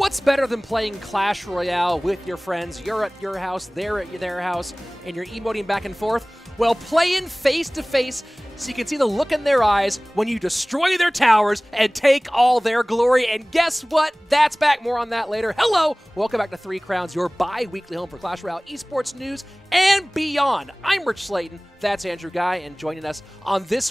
What's better than playing Clash Royale with your friends? You're at your house, they're at their house, and you're emoting back and forth? Well, playing face to face so you can see the look in their eyes when you destroy their towers and take all their glory. And guess what? That's back. More on that later. Hello. Welcome back to Three Crowns, your bi weekly home for Clash Royale esports news and beyond. I'm Rich Slaton. That's Andrew Ghai. And joining us on this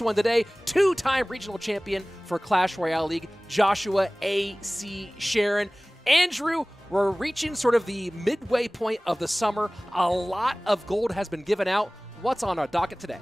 one today, two time regional champion for Clash Royale League, Joshua A.C. Sharon. Andrew, we're reaching sort of the midway point of the summer. A lot of gold has been given out. What's on our docket today?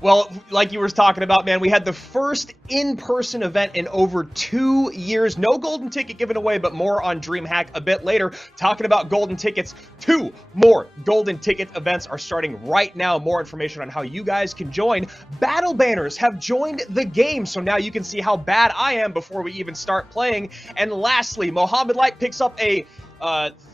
Well, like you were talking about, man, we had the first in-person event in over two years. No golden ticket given away, but more on DreamHack a bit later. Talking about golden tickets, two more golden ticket events are starting right now. More information on how you guys can join. Battle banners have joined the game, so now you can see how bad I am before we even start playing. And lastly, Mohamed Light picks up a uh,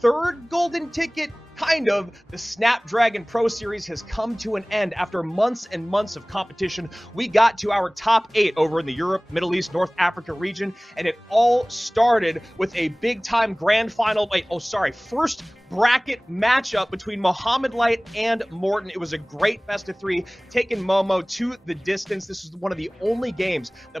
third golden ticket kind of, the Snapdragon Pro Series has come to an end after months and months of competition. We got to our top eight over in the Europe, Middle East, North Africa region, and it all started with a big time grand final. Wait, oh, sorry, first bracket matchup between Mohamed Light and Morten. It was a great best of three, taking Momo to the distance. This is one of the only games that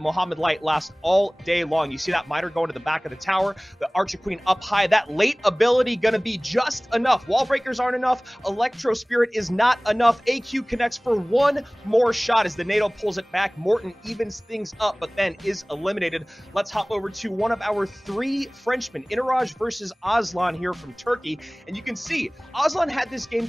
Mohamed Light lasts all day long. You see that Miner going to the back of the tower, the Archer Queen up high. That late ability going to be just enough. Wall breakers aren't enough. Electro Spirit is not enough. AQ connects for one more shot as the NATO pulls it back. Morten evens things up, but then is eliminated. Let's hop over to one of our three Frenchmen, Interaj versus Aslan here from Turkey. And you can see Aslan had this game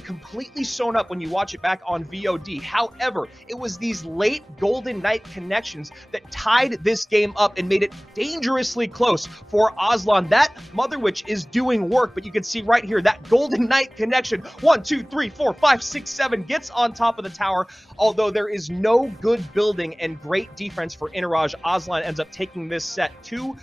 completely sewn up when you watch it back on VOD. However, it was these late Golden Knight connections that tied this game up and made it dangerously close for Aslan. That Mother Witch is doing work, but you can see right here that Golden Knight connection. One, two, three, four, five, six, seven gets on top of the tower. Although there is no good building and great defense for Interaj, Aslan ends up taking this set 2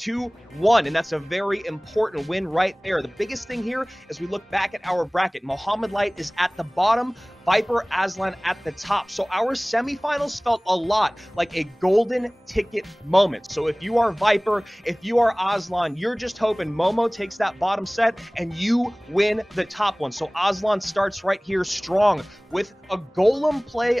2 1. And that's a very important win right there. The biggest thing here as we look back at our bracket, Mohamed Light is at the bottom, Viper Aslan at the top. So our semifinals felt a lot like a golden ticket moment. So if you are Viper, if you are Aslan, you're just hoping Momo takes that bottom set and you win the top one. So Aslan starts right here strong with a golem play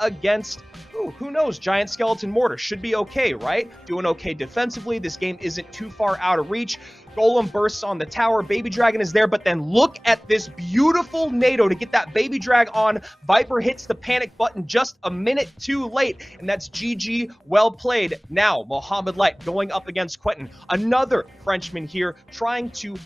against Ooh, who knows? Giant Skeleton Mortar should be okay, right? Doing okay defensively. This game isn't too far out of reach. Golem bursts on the tower. Baby Dragon is there, but then look at this beautiful NATO to get that Baby Dragon. Viper hits the panic button just a minute too late, and that's GG. Well played. Now, Mohamed Light going up against Quentin. Another Frenchman here trying to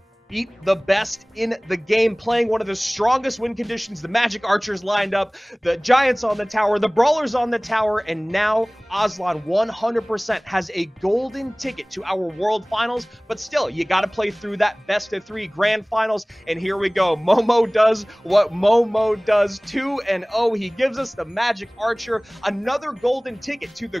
beat the best in the game, playing one of the strongest win conditions. The Magic Archers lined up, the Giants on the tower, the Brawlers on the tower, and now Aslan 100% has a golden ticket to our World Finals. But still, you got to play through that best of three Grand Finals. And here we go. Momo does what Momo does 2 and 0. He gives us the Magic Archer, another golden ticket to the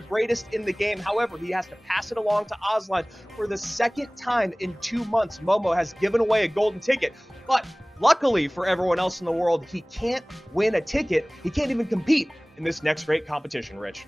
greatest in the game. However, he has to pass it along to Aslan for the second time in two months. Momo has given giving away a golden ticket. But luckily for everyone else in the world, he can't win a ticket. He can't even compete in this next great competition, Rich.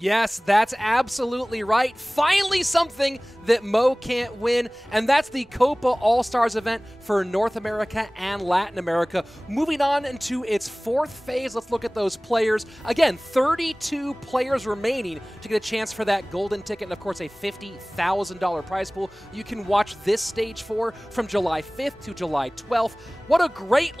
Yes, that's absolutely right. Finally, something that Mo can't win, and that's the Copa All Stars event for North America and Latin America. Moving on into its fourth phase, let's look at those players. Again, 32 players remaining to get a chance for that golden ticket, and of course, a $50,000 prize pool. You can watch this stage four from July 5th to July 12th. What a great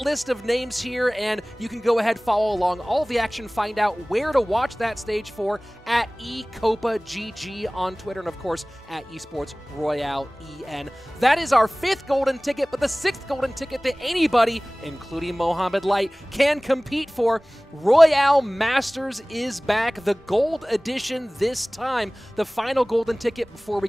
list of names here, and you can go ahead, follow along all the action, find out where to watch that stage four at eCopaGG on Twitter, and of course at Esports Royale EN. That is our fifth golden ticket, but the sixth golden ticket that anybody, including Mohamed Light, can compete for. Royale Masters is back, the gold edition this time. The final golden ticket before we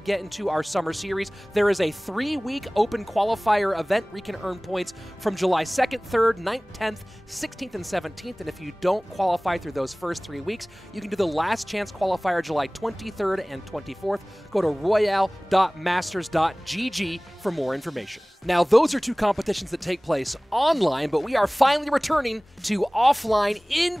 get into our summer series. There is a three week open qualifier event you can earn points from July 2nd, 3rd, 9th, 10th, 16th, and 17th. And if you don't qualify through those first three weeks, you can do the last chance qualifier July 23rd and 24th. Go to royale.masters.gg for more information. Now, those are two competitions that take place online, but we are finally returning to offline, in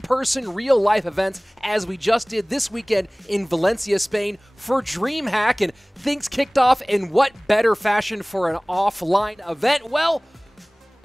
person, real life events as we just did this weekend in Valencia, Spain for DreamHack. And things kicked off in what better fashion for an offline event? Well,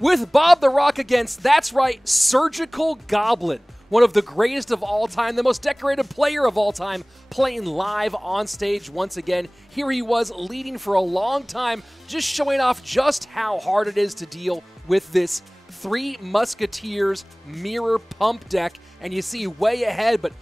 with Bob the Rock against, that's right, Surgical Goblin one of the greatest of all time, the most decorated player of all time, playing live on stage once again. Here he was leading for a long time, just showing off just how hard it is to deal with this Three Musketeers mirror pump deck. And you see way ahead, but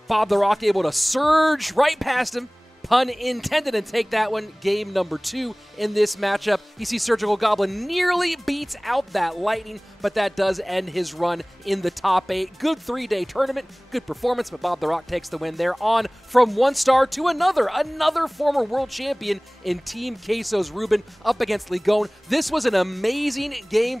Bob the Rock able to surge right past him, Pun intended and take that one. Game number two in this matchup. You see Surgical Goblin nearly beats out that Lightning, but that does end his run in the top eight. Good three day tournament, good performance, but Bob the Rock takes the win there on from one star to another. Another former world champion in Team Queso's Ruben up against Ligon. This was an amazing game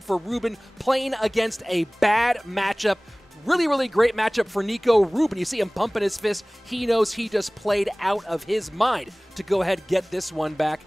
for Ruben playing against a bad matchup Really, really great matchup for Nico Ruben. You see him pumping his fist. He knows he just played out of his mind to go ahead get this one back.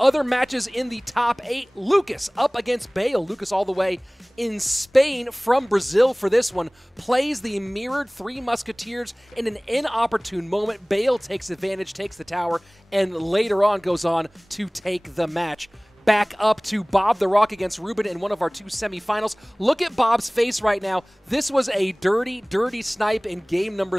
Other matches in the top eight Lucas up against Bale. Lucas all the way in Spain from Brazil for this one. Plays the mirrored Three Musketeers in an inopportune moment. Bale takes advantage, takes the tower, and later on goes on to take the match back up to Bob the Rock against Ruben in one of our two semifinals. Look at Bob's face right now. This was a dirty, dirty snipe in game number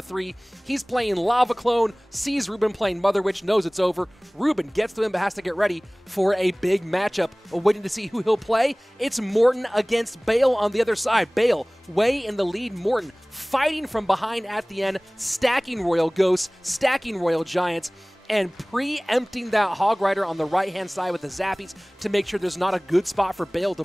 three. He's playing Lava Clone, sees Ruben playing Mother Witch, knows it's over. Ruben gets to him but has to get ready for a big matchup. Waiting to see who he'll play. It's Morten against Bale on the other side. Bale way in the lead. Morten fighting from behind at the end, stacking Royal Ghosts, stacking Royal Giants and preempting that Hog Rider on the right-hand side with the Zappies to make sure there's not a good spot for Bale to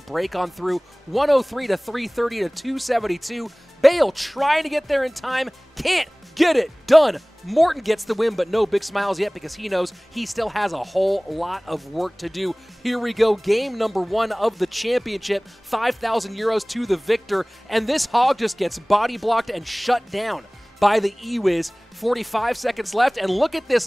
break on through. 103 to 330 to 272. Bale trying to get there in time, can't get it done. Morten gets the win, but no big smiles yet because he knows he still has a whole lot of work to do. Here we go, game number one of the championship, 5,000 euros to the victor, and this hog just gets body blocked and shut down by the Ewiz. 45 seconds left, and look at this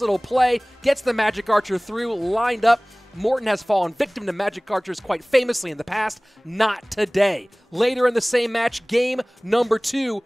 little play. Gets the Magic Archer through, lined up. Morten has fallen victim to Magic Archers quite famously in the past, not today. Later in the same match, game number two,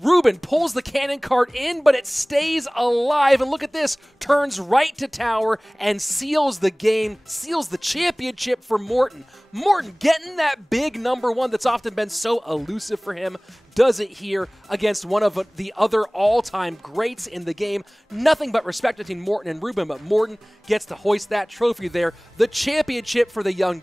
Ruben pulls the cannon cart in, but it stays alive. And look at this turns right to tower and seals the game, seals the championship for Morten. Morten getting that big number one that's often been so elusive for him does it here against one of the other all-time greats in the game. Nothing but respect between Morten and Ruben, but Morten gets to hoist that trophy there. The championship for the young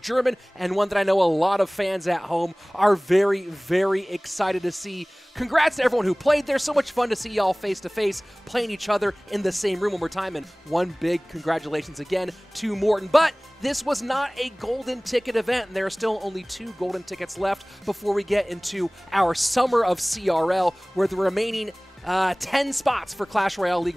German, and one that I know a lot of fans at home are very, very excited to see. Congrats to everyone who played there. So much fun to see y'all face to face playing each other in the same room one more time. And one big congratulations again to Morten. But this was not a golden ticket event, and there are still only two golden tickets left before we get into our summer of CRL, where the remaining uh, 10 spots for Clash Royale League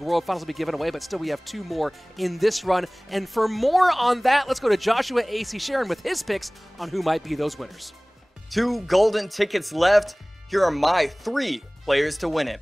World Finals will be given away, but still we have two more in this run. And for more on that, let's go to Joshua AC Sharon with his picks on who might be those winners. Two golden tickets left. Here are my three players to win it.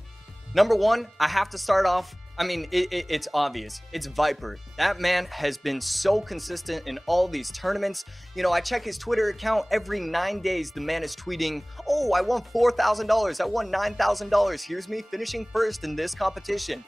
Number one, I have to start off I mean, it, it, it's obvious. It's Viper. That man has been so consistent in all these tournaments. You know, I check his Twitter account every nine days. The man is tweeting, Oh, I won $4,000. I won $9,000. Here's me finishing first in this competition.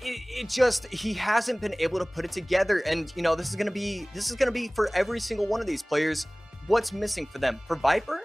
It, it, just he hasn't been able to put it together and you know this is going to be this is going to be for every single one of these players what's missing for them for viper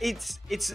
it's it's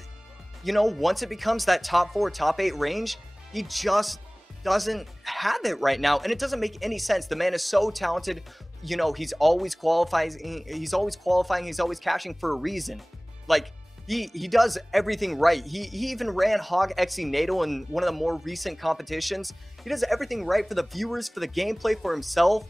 you know once it becomes that top four top eight range he just doesn't have it right now. And it doesn't make any sense. The man is so talented. You know he's always qualifying he's always qualifying he's always cashing for a reason. Like he he does everything right. He he even ran hog xe nato in one of the more recent competitions. He does everything right for the viewers for the gameplay for himself.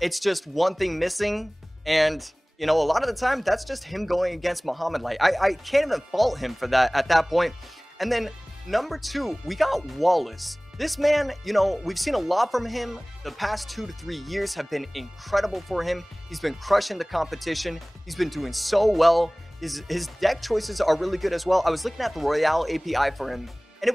It's just one thing missing and you know a lot of the time that's just him going against Mohamed Light i i can't even fault him for that at that point. and then number two we got wallace this man, you know, we've seen a lot from him. The past two to three years have been incredible for him. He's been crushing the competition. He's been doing so well. His, his deck choices are really good as well. I was looking at the Royale API for him, And it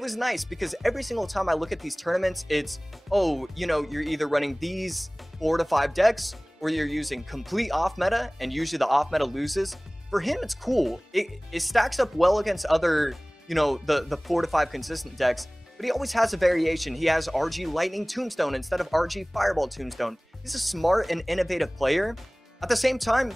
was nice because every single time I look at these tournaments, it's, oh, you know, you're either running these four to five decks or you're using complete off meta, and usually the off meta loses. For him, it's cool. It, it stacks up well against other, you know, the, the four to five consistent decks, but he always has a variation. He has RG Lightning Tombstone instead of RG Fireball Tombstone. He's a smart and innovative player. At the same time,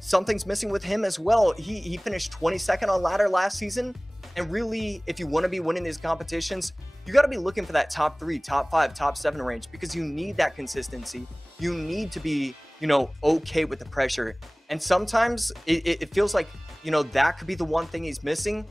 something's missing with him as well. He, he finished 22nd on ladder last season, and really, if you want to be winning these competitions, you got to be looking for that top three, top five, top seven range because you need that consistency. You need to be, you know, okay with the pressure. And sometimes it, it feels like, you know, that could be the one thing he's missing.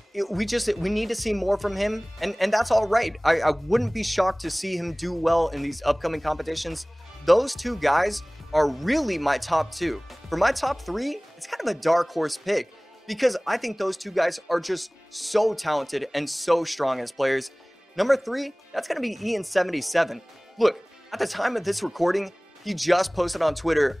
It, we just we need to see more from him, and and that's all right. I, I wouldn't be shocked to see him do well in these upcoming competitions. Those two guys are really my top two. For my top three, it's kind of a dark horse pick because I think those two guys are just so talented and so strong as players. Number three, that's going to be Ian77. Look, at the time of this recording, he just posted on Twitter,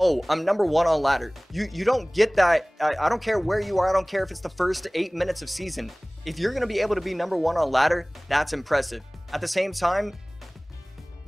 oh, I'm number one on ladder. You you don't get that. I, I don't care where you are. I don't care if it's the first eight minutes of season. If you're going to be able to be number one on ladder, that's impressive. At the same time,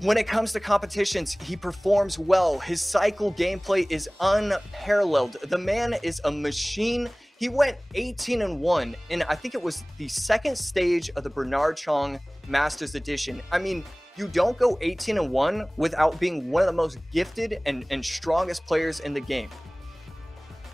when it comes to competitions, he performs well. His cycle gameplay is unparalleled. The man is a machine. He went 18 and 1, and I think it was the second stage of the Bernard Chong Masters Edition. I mean, you don't go 18 and 1 without being one of the most gifted and, and strongest players in the game.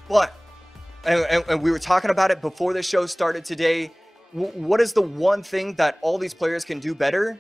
But, and, and, and we were talking about it before the show started today. What is the one thing that all these players can do better?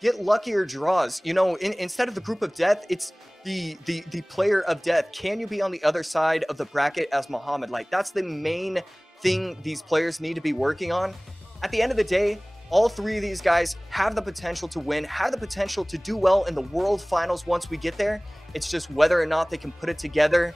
Get luckier draws. You know, in, instead of the group of death, it's the the the player of death. Can you be on the other side of the bracket as Mohamed? Like that's the main thing these players need to be working on. At the end of the day, all three of these guys have the potential to win, have the potential to do well in the world finals once we get there. It's just whether or not they can put it together.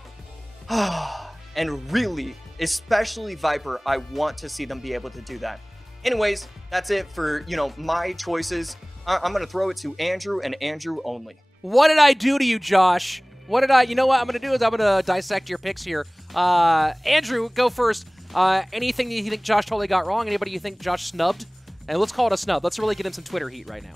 and really, especially Viper, I want to see them be able to do that. Anyways, that's it for, you know, my choices. I- am going to throw it to Andrew and Andrew only. What did I do to you, Josh? What did I? You know what I'm going to do is I'm going to dissect your picks here. Uh, Andrew, go first. Uh, anything you think Josh totally got wrong? Anybody you think Josh snubbed? And let's call it a snub. Let's really get him some Twitter heat right now.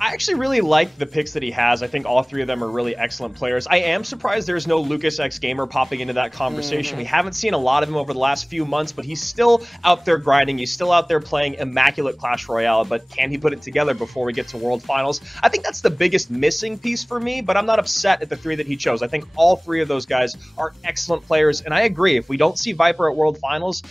I actually really like the picks that he has. I think all three of them are really excellent players. I am surprised there's no Lucas X Gamer popping into that conversation. Mm-hmm. We haven't seen a lot of him over the last few months, but he's still out there grinding. He's still out there playing immaculate Clash Royale. But can he put it together before we get to World Finals? I think that's the biggest missing piece for me. But I'm not upset at the three that he chose. I think all three of those guys are excellent players, and I agree. If we don't see Viper at World Finals,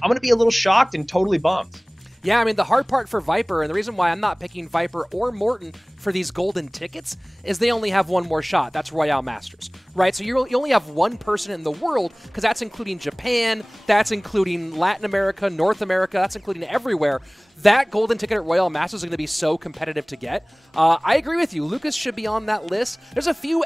I'm going to be a little shocked and totally bummed. Yeah, I mean, the hard part for Viper, and the reason why I'm not picking Viper or Morten for these golden tickets, is they only have one more shot. That's Royale Masters, right? So you only have one person in the world, because that's including Japan, that's including Latin America, North America, that's including everywhere that golden ticket at Royale Masters is going to be so competitive to get. Uh, I agree with you. Lucas should be on that list. There's a few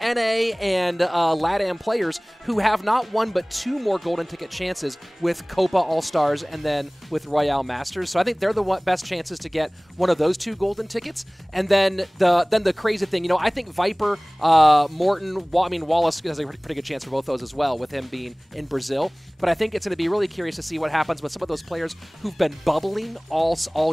NA and uh, LATAM players who have not one but two more golden ticket chances with Copa All Stars and then with Royale Masters. So I think they're the best chances to get one of those two golden tickets. And then the then the crazy thing, you know, I think Viper, uh, Morten, I mean Wallace has a pretty good chance for both those as well with him being in Brazil. But I think it's going to be really curious to see what happens with some of those players who've been bubbling all all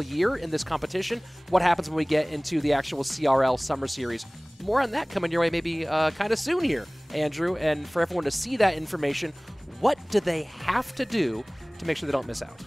year in this competition. What happens when we get into the actual CRL Summer Series? More on that coming your way maybe uh, kind of soon here, Andrew. And for everyone to see that information, what do they have to do to make sure they don't miss out?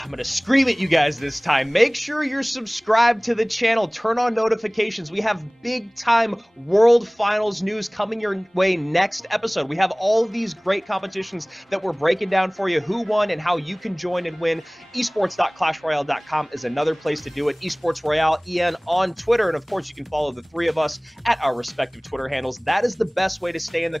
I'm going to scream at you guys this time. Make sure you're subscribed to the channel. Turn on notifications. We have big time World Finals news coming your way next episode. We have all these great competitions that we're breaking down for you who won and how you can join and win. Esports.clashroyale.com is another place to do it. Esports Royale EN on Twitter. And of course, you can follow the three of us at our respective Twitter handles. That is the best way to stay in the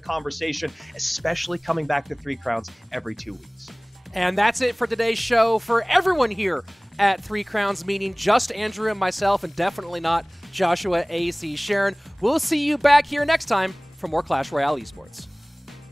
conversation, especially coming back to Three Crowns every two weeks. And that's it for today's show for everyone here at Three Crowns, meaning just Andrew and myself, and definitely not Joshua AC Sharon. We'll see you back here next time for more Clash Royale esports.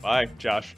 Bye, Josh.